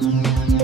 Música